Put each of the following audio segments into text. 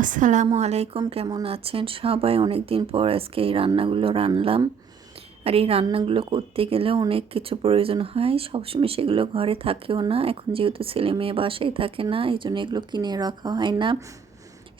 আসসালামু আলাইকুম, কেমন আছেন? সবাই অনেক দিন পর আজকে এই রান্নাগুলো রান্নলাম আর এই রান্নাগুলো করতে গেলে অনেক কিছু প্রয়োজন হয়। সবসময় সেগুলো ঘরে থাকেও না। এখন যেহেতু ছেলে মেয়ে বাসায় থাকে না, এই জন্য এগুলো কিনে রাখা হয় না।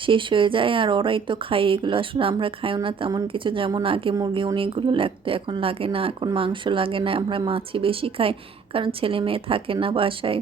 শেষ হয়ে যায় আর ওরাই তো খায়। এগুলো আসলে আমরা খাইও না তেমন কিছু। যেমন আগে মুরগি অনেকগুলো লাগতো, এখন লাগে না। এখন মাংস লাগে না। আমরা মাছই বেশি খাই, কারণ ছেলে মেয়ে থাকে না বাসায়।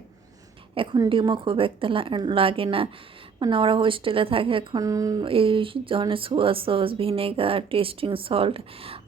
এখন ডিমও খুব একটা লাগে না। মানে ওরা হোস্টেলে থাকে এখন এই ধরনের soya sauce vinegar tasting salt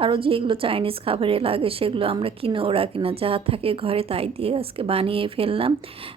আরও যেগুলো চাইনিজ খাবারে লাগে সেগুলো আমরা কিনেও রাখি না যা থাকে ঘরে তাই দিয়ে আজকে বানিয়ে ফেললাম।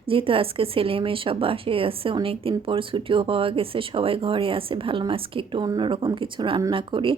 যেহেতু আজকে ছেলে মেয়ে সব বাসে আছে অনেক দিন পর ছুটিও পাওয়া গেছে, সবাই ঘরে আছে, ভালো মাছকে একটু অন্যরকম কিছু রান্না করি।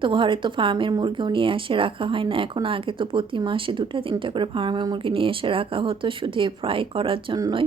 তো ঘরে তো ফার্মের মুরগিও নিয়ে এসে রাখা হয় না, এখন আগে তো প্রতি মাসে দুটা তিনটা করে ফার্মের মুরগি নিয়ে এসে রাখা হতো শুধু ফ্রাই করার জন্যই।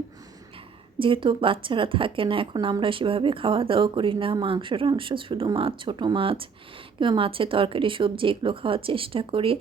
যেহেতু বাচ্চারা থাকে না, এখন আমরা সেভাবে খাওয়া দাওয়া করি না। মাংস, টাংস শুধু মাছ, ছোট মাছ কিংবা মাছের তরকারি, সবজি এগুলো খাওয়ার চেষ্টা করি।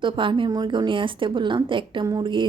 তো ফার্মের মুরগিও নিয়ে আসতে বললাম, তো একটা মুরগি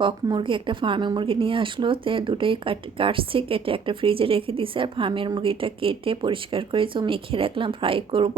কক মুরগি একটা ফার্মের মুরগি নিয়ে আসলো। তো দুটোই কাটছি, কেটে একটা ফ্রিজে রেখে দিছে। আর ফার্মের মুরগিটা কেটে পরিষ্কার করে তো মেখে রাখলাম, ফ্রাই করব।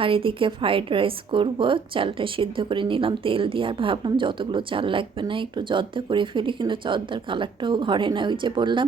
আর এদিকে ফ্রাইড রাইস করব। চালটা সিদ্ধ করে নিলাম, তেল দিয়ে। আর ভাবলাম যতগুলো চাল লাগবে না, একটু জর্দা করে ফেলি। কিন্তু জর্দার কালারটাও ঘরে না, ওই যে বললাম,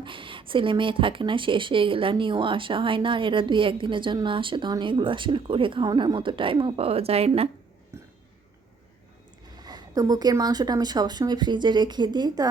ছেলে মেয়ে থাকে না, শেষ হয়ে গেলে নিয়েও আসা হয় না। আর এরা দুই একদিনের জন্য আসে তখন এগুলো আসলে করে খাওয়ানোর মতো টাইমও পাওয়া যায় না। তো বুকের মাংসটা আমি সবসময় ফ্রিজে রেখে দিই। তা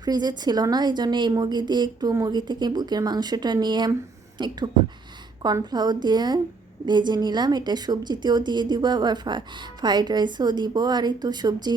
ফ্রিজে ছিল না এই জন্য এই মুরগি দিয়ে একটু মুরগি থেকে বুকের মাংসটা নিয়ে একটু কর্নফ্লাওয়ার দিয়ে ভেজে নিলাম। এটা সবজিতেও দিয়ে দিব, আবার ফ্রাইড রাইসও দিব। আর একটু সবজি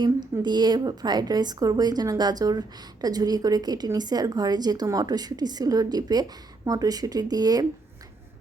দিয়ে ফ্রাইড রাইস করব, এই জন্য গাজরটা ঝুরি করে কেটে নিছি। আর ঘরে যেহেতু মটরশুঁটি ছিল ডিপে, মটরশুঁটি দিয়ে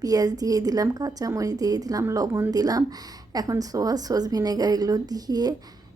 পেঁয়াজ দিয়ে দিলাম, কাঁচামরিচ দিয়ে দিলাম, লবণ দিলাম। এখন সোয়া সস ভিনেগার এগুলো দিয়ে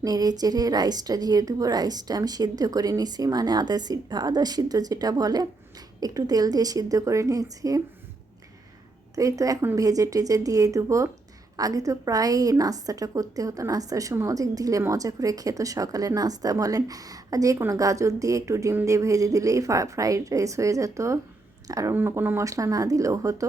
নেড়ে চেড়ে রাইসটা দিয়ে দেবো। রাইসটা আমি সিদ্ধ করে নিছি মানে আদা সিদ্ধ আদা সিদ্ধ যেটা বলে, একটু তেল দিয়ে সিদ্ধ করে নিয়েছি। তো এই তো এখন ভেজে টেজে দিয়ে দেবো। আগে তো প্রায় নাস্তাটা করতে হতো, নাস্তার সময় অধিক দিলে মজা করে খেত। সকালে নাস্তা বলেন, আর যে কোনো গাজর দিয়ে একটু ডিম দিয়ে ভেজে দিলেই ফ্রাইড রাইস হয়ে যেত। আর অন্য কোনো মশলা না দিলেও হতো।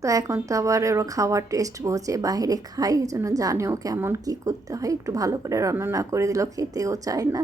তো এখন তো আবার ওরা খাওয়ার টেস্ট বোঝে বাইরে খাই, এই জন্য জানেও কেমন কি করতে হয়। একটু ভালো করে রান্না না করে দিলেও খেতেও চায় না।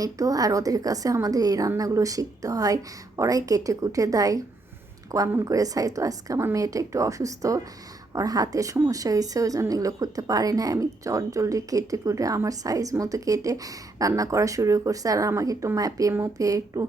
এই তো, আর ওদের কাছে আমাদের এই রান্নাগুলো শিখতে হয়। ওরাই কেটে কুটে দেয়। কেমন করে চাই তো আজকে আমার মেয়েটা একটু অসুস্থ। ওর হাতে সমস্যা হয়েছে, ওই জন্য এগুলো করতে পারি না আমি চট জলদি কেটে কুটে আমার সাইজ মতো কেটে রান্না করা শুরু করছে। আর আমাকে একটু ম্যাপে মুপে একটু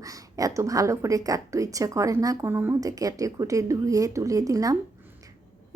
এত ভালো করে কাটতে ইচ্ছা করে না, কোনো মতে কেটে কুটে ধুয়ে তুলে দিলাম।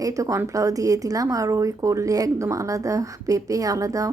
এই তো কর্নফ্লাওয়ার দিয়ে দিলাম আর ওই করলে একদম আলাদা পেঁপে, আলাদা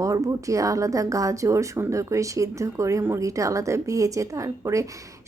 বরবটি, আলাদা গাজর সুন্দর করে সিদ্ধ করে মুরগিটা আলাদা ভেজে তারপরে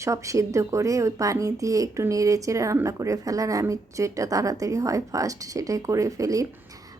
সব সিদ্ধ করে ওই পানি দিয়ে একটু নেড়ে চেড়ে রান্না করে ফেলার আমি যেটা তাড়াতাড়ি হয় ফার্স্ট সেটাই করে ফেলি।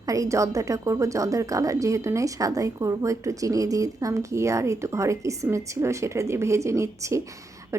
আর এই জর্দাটা করব, জর্দার কালার যেহেতু নেই সাদাই করব। একটু চিনি দিয়ে দিলাম ঘি আর এই তো ঘরে কিসমিস ছিল সেটা দিয়ে ভেজে নিচ্ছি।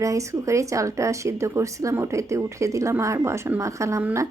রাইস কুকারে চালটা সিদ্ধ করছিলাম ওটাইতে উঠে দিলাম আর বাসন মাখালাম না।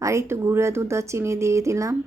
আর একটু গুঁড়া দুধ আর চিনি দিয়ে দিলাম।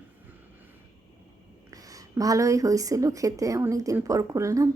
ভালোই হয়েছিল খেতে অনেক দিন পর করলাম।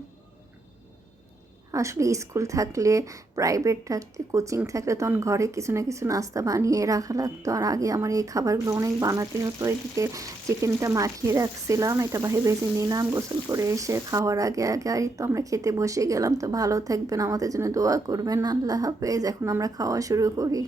আসলে স্কুল থাকলে প্রাইভেট থাকলে কোচিং থাকলে তখন ঘরে কিছু না কিছু নাস্তা বানিয়ে রাখা লাগতো। আর আগে আমার এই খাবারগুলো অনেক বানাতে হতো। এদিকে চিকেনটা মাখিয়ে রাখছিলাম, এটা ভাই ভেজে নিলাম, গোসল করে এসে খাওয়ার আগে আগে। আর তো আমরা খেতে বসে গেলাম। তো ভালো থাকবেন, আমাদের জন্য দোয়া করবেন। আল্লাহ হাফেজ। এখন আমরা খাওয়া শুরু করি।